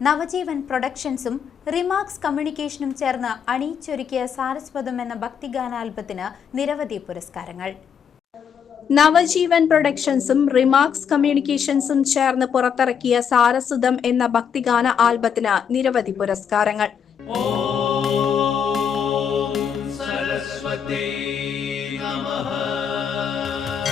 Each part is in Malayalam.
നവജീവൻ പ്രൊഡക്ഷൻസും റിമാർക്സ് കമ്മ്യൂണിക്കേഷനും ചേർന്ന് അണിയിച്ചൊരുക്കിയ സാരസ്വതം എന്ന ഭക്തിഗാനാൽബത്തിന് നിരവധി പുരസ്കാരങ്ങൾ. നവജീവൻ പ്രൊഡക്ഷൻസും റിമാർക്സ് കമ്മ്യൂണിക്കേഷൻസും ചേർന്ന് പുറത്തിറക്കിയ സാരസുതം എന്ന ഭക്തിഗാന ആൽബത്തിന് നിരവധി പുരസ്കാരങ്ങൾ.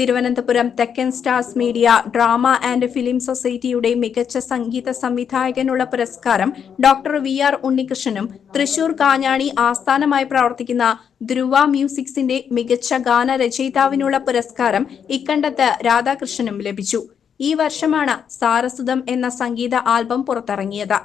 തിരുവനന്തപുരം തെക്കൻ stars media drama and film സൊസൈറ്റിയുടെ മികച്ച സംഗീത സംവിധായകനുള്ള പുരസ്കാരം ഡോക്ടർ വി ആർ ഉണ്ണികൃഷ്ണനും തൃശൂർ കാഞ്ഞാണി ആസ്ഥാനമായി പ്രവർത്തിക്കുന്ന ധ്രുവ മ്യൂസിക്സിന്റെ മികച്ച ഗാനരചയിതാവിനുള്ള പുരസ്കാരം ഇക്കണ്ടത്ത് രാധാകൃഷ്ണനും ലഭിച്ചു. ഈ വർഷമാണ് സാരസുതം എന്ന സംഗീത ആൽബം പുറത്തിറങ്ങിയത്.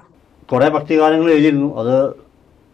കുറേ ഭക്തിഗാനങ്ങൾ എഴുതിയിരുന്നു. അത്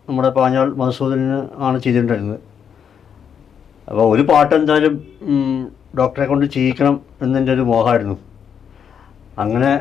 നമ്മുടെ പാഞ്ഞാൾ മധുസൂദനന് ആണ് ചെയ്തിട്ടുണ്ടായിരുന്നത്. അപ്പോൾ ഒരു പാട്ട് എന്തായാലും ഡോക്ടറെ കൊണ്ട് ചെയ്യിക്കണം എന്നെന്റെ ഒരു മോഹമായിരുന്നു. അങ്ങനെ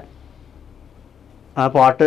ആ പാട്ട്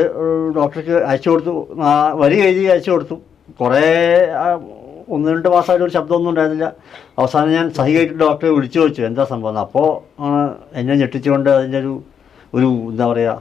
ഡോക്ടർക്ക് അയച്ചു കൊടുത്തു. വരി എഴുതി അയച്ചു കൊടുത്തു. കുറേ ഒന്ന് രണ്ട് മാസമായിട്ട് ഒരു ശബ്ദമൊന്നും ഉണ്ടായിരുന്നില്ല. അവസാനം ഞാൻ സഹിയായിട്ട് ഡോക്ടറെ വിളിച്ചു വെച്ചു എന്താ സംഭവം? അപ്പോൾ എന്നെ ഞെട്ടിച്ചുകൊണ്ട് അതിന്റെ ഒരു ഒരു എന്താ പറയുക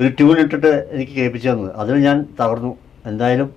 ഒരു ട്യൂൺ ഇട്ടിട്ട് എനിക്ക് കേൾപ്പിച്ചു തന്നത്. അതിൽ ഞാൻ തകർന്നു. എന്തായാലും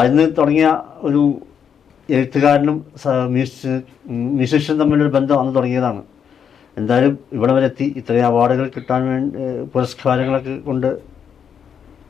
അതിന് തുടങ്ങിയ ഒരു എഴുത്തുകാരനും മ്യൂസിഷ്യൻ തമ്മിലൊരു ബന്ധം വന്നു തുടങ്ങിയതാണ്. എന്തായാലും ഇവിടെ വരെ എത്തി. ഇത്രയും അവാർഡുകൾ കിട്ടാൻ വേണ്ടി പുരസ്കാരങ്ങളൊക്കെ കൊണ്ട്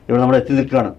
ഇവിടെ നമ്മൾ എത്തി നിൽക്കുകയാണ്.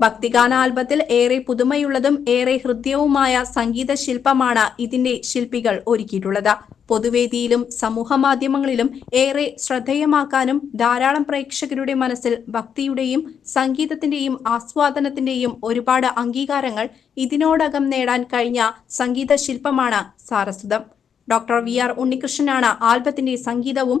ഭക്തിഗാന ആൽബത്തിൽ ഏറെ പുതുമയുള്ളതും ഏറെ ഹൃദ്യവുമായ സംഗീത ശില്പമാണ് ഇതിന്റെ ശില്പികൾ ഒരുക്കിയിട്ടുള്ളത്. പൊതുവേദിയിലും സമൂഹ മാധ്യമങ്ങളിലും ഏറെ ശ്രദ്ധേയമാക്കാനും ധാരാളം പ്രേക്ഷകരുടെ മനസ്സിൽ ഭക്തിയുടെയും സംഗീതത്തിന്റെയും ആസ്വാദനത്തിന്റെയും ഒരുപാട് അംഗീകാരങ്ങൾ ഇതിനോടകം നേടാൻ കഴിഞ്ഞ സംഗീത ശില്പമാണ് സാരസ്വതം. ഡോക്ടർ വി ആർ ഉണ്ണികൃഷ്ണനാണ് ആൽബത്തിന്റെ സംഗീതവും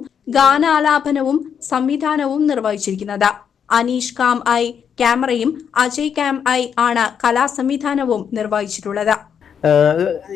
ഗാനാലാപനവും സംവിധാനവും നിർവഹിച്ചിരിക്കുന്നത്. അനീഷ് കാം ഐ ക്യാമറയും അജയ് ക്യാം ഐ ആണ് കലാസംവിധാനവും നിർവഹിച്ചിട്ടുള്ളത്.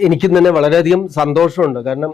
എനിക്കും തന്നെ വളരെയധികം സന്തോഷമുണ്ട്. കാരണം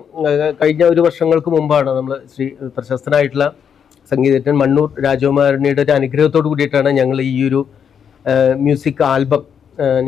കഴിഞ്ഞ ഒരു വർഷങ്ങൾക്ക് മുമ്പാണ് നമ്മൾ ശ്രീ പ്രശസ്തനായിട്ടുള്ള സംഗീതജ്ഞൻ മണ്ണൂർ രാജകുമാരണിയുടെ ഒരു അനുഗ്രഹത്തോട് കൂടിയിട്ടാണ് ഞങ്ങൾ ഈ ഒരു മ്യൂസിക് ആൽബം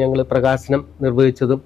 ഞങ്ങൾ പ്രകാശനം നിർവഹിച്ചതും.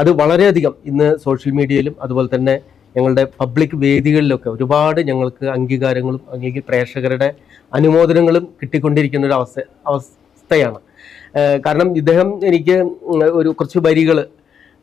അത് വളരെയധികം ഇന്ന് സോഷ്യൽ മീഡിയയിലും അതുപോലെ തന്നെ ഞങ്ങളുടെ പബ്ലിക് വേദികളിലൊക്കെ ഒരുപാട് ഞങ്ങൾക്ക് അംഗീകാരങ്ങളും അല്ലെങ്കിൽ പ്രേക്ഷകരുടെ അനുമോദനങ്ങളും കിട്ടിക്കൊണ്ടിരിക്കുന്ന ഒരു അവസ്ഥ അവസ്ഥയാണ്. കാരണം ഇദ്ദേഹം എനിക്ക് ഒരു കുറച്ച് വരികൾ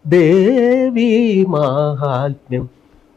ദേവി മാഹാത്മ്യം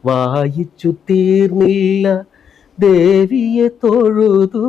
വായിച്ചു തീർന്നില്ല. ദേവിയെ തൊഴുതു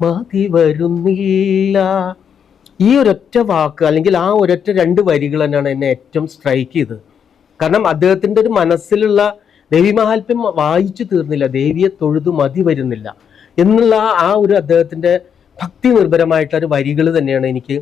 മതി വരുന്നില്ല. ഈ ഒരൊറ്റ വാക്ക് അല്ലെങ്കിൽ ആ ഒരൊറ്റ രണ്ട് വരികൾ തന്നെയാണ് എന്നെ ഏറ്റവും സ്ട്രൈക്ക് ചെയ്തത്. കാരണം അദ്ദേഹത്തിന്റെ ഒരു മനസ്സിലുള്ള ദേവി മഹാത്മ്യം വായിച്ചു തീർന്നില്ല. ദേവിയെ തൊഴുതു മതി വരുന്നില്ല. എന്നുള്ള ആ ഒരു അദ്ദേഹത്തിന്റെ ഭക്തി നിർഭരമായിട്ടുള്ള ഒരു വരികൾ തന്നെയാണ് എനിക്ക്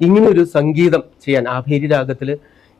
ഇങ്ങനൊരു സംഗീതം ചെയ്യാൻ ആഭേരി രാഗത്തിൽ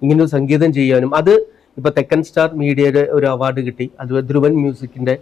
ഇങ്ങനൊരു സംഗീതം ചെയ്യാനും. അത് ഇപ്പോൾ തെക്കൻ സ്റ്റാർ മീഡിയയുടെ ഒരു അവാർഡ് കിട്ടി. അതുപോലെ ധ്രുവൻ മ്യൂസിക്കിന്റെ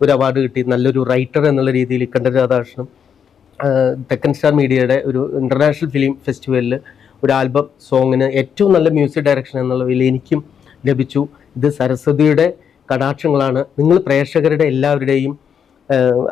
ഒരു അവാർഡ് കിട്ടി. നല്ലൊരു റൈറ്റർ എന്നുള്ള രീതിയിൽ കണ്ട രാധാകൃഷ്ണൻ തെക്കൻ സ്റ്റാർ മീഡിയയുടെ ഒരു ഇന്റർനാഷണൽ ഫിലിം ഫെസ്റ്റിവലിൽ ഒരു ആൽബം സോങ്ങിന് ഏറ്റവും നല്ല മ്യൂസിക് ഡയറക്ഷൻ എന്നുള്ള വില എനിക്കും ലഭിച്ചു. ഇത് സരസ്വതിയുടെ കടാക്ഷങ്ങളാണ്. നിങ്ങൾ പ്രേക്ഷകരുടെ എല്ലാവരുടെയും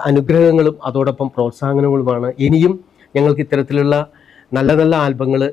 അനുഗ്രഹങ്ങളും അതോടൊപ്പം പ്രോത്സാഹനങ്ങളുമാണ്. ഇനിയും ഞങ്ങൾക്ക് ഇത്തരത്തിലുള്ള നല്ല നല്ല ആൽബങ്ങൾ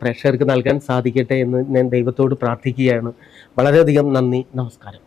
പ്രേക്ഷകർക്ക് നൽകാൻ സാധിക്കട്ടെ എന്ന് ഞാൻ ദൈവത്തോട് പ്രാർത്ഥിക്കുകയാണ്. വളരെയധികം നന്ദി. നമസ്കാരം.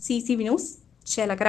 C C Vinos news Chelakkara.